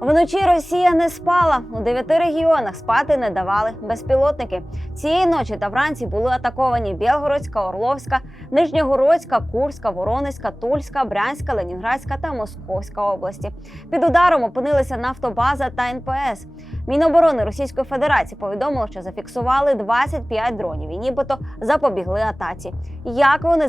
Вночі Росія не спала. У дев'яти регіонах спати не давали безпілотники. Цієї ночі та вранці були атаковані Білгородська, Орловська, Нижньогородська, Курська, Воронезька, Тульська, Брянська, Ленінградська та Московська області. Під ударом опинилися Нафтобаза та НПС. Міноборони Російської Федерації повідомило, що зафіксували 25 дронів і нібито запобігли атаці. Як вони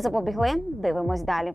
запобігли? Дивимось далі.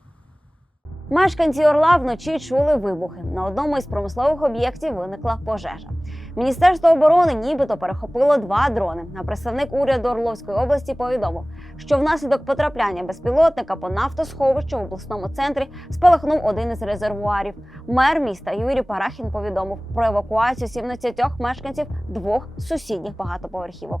Мешканці Орла вночі чули вибухи. На одному із промислових об'єктів виникла пожежа. Міністерство оборони нібито перехопило два дрони. А представник уряду Орловської області повідомив, що внаслідок потрапляння безпілотника по нафтосховищу в обласному центрі спалахнув один із резервуарів. Мер міста Юрій Парахін повідомив про евакуацію 17 мешканців двох сусідніх багатоповерхівок.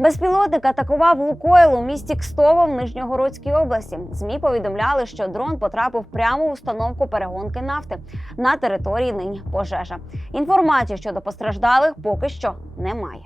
Безпілотник атакував Лукойл у місті Кстово в Нижньогородській області. Змі повідомляли, що дрон потрапив прямо в установку перегонки нафти на території нині пожежа. Інформації щодо постраждалих поки що немає.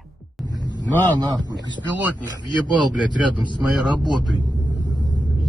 На, нахуй, беспилотник въебал, блядь, рядом с моей работой.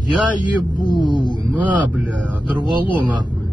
Я ебу, на, бля, оторвало, нахуй.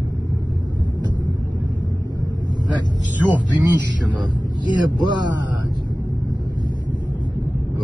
Блядь, все в дымище, нахуй. Ебать.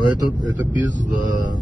Это, это пизда.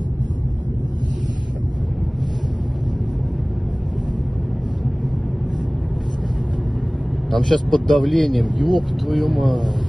Там сейчас под давлением, ёб твою мать.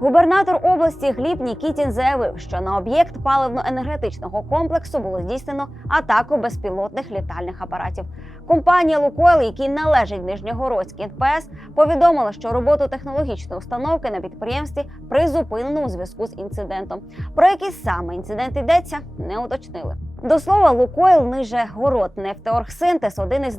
Губернатор області Гліб Нікітін заявив, що на об'єкт паливно-енергетичного комплексу було здійснено атаку безпілотних літальних апаратів. Компанія Лукойл, якій належить Нижньогородський НПС, повідомила, що роботу технологічної установки на підприємстві призупинено у зв'язку з інцидентом. Про який саме інцидент йдеться, не уточнили. До слова, Лукойл Нижегород Нефтеоргсинтез – один із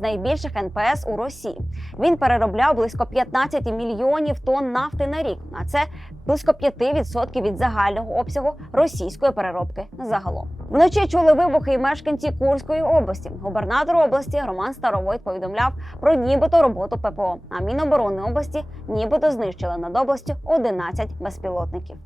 найбільших НПС у Росії. Він переробляв близько 15 мільйонів тонн нафти на рік. А це близько 5% від загального обсягу російської переробки загалом. Вночі чули вибухи і мешканці Курської області. Губернатор області Роман Старовойт повідомляв про нібито роботу ППО. А Міноборони області нібито знищили над областю 11 безпілотників.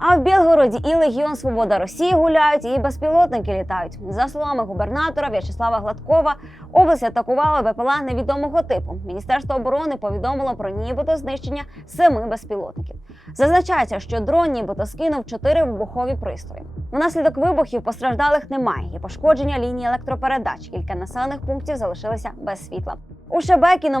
А в Білгороді і Легіон Свобода Росії гуляють, і безпілотники літають. За словами губернатора В'ячеслава Гладкова, область атакувала БПЛА невідомого типу. Міністерство оборони повідомило про нібито знищення семи безпілотників. Зазначається, що дрон нібито скинув чотири вибухові пристрої. Внаслідок вибухів постраждалих немає. Є пошкодження лінії електропередач. Кілька населених пунктів залишилися без світла. У Шебекіно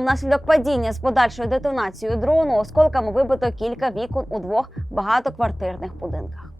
внаслідок падіння з подальшою детонацією дрону осколками вибито кілька вікон у двох багатоквартирних будинках.